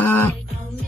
Ah,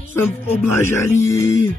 jsem v.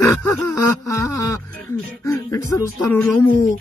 Jak se dostanu domů?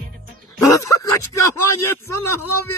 Ale ta kočka má něco na hlavě.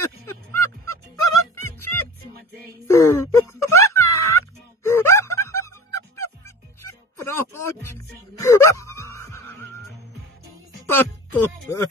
Proč? Tak to ne.